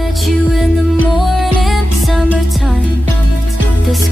met you in the morning, summertime. The sky.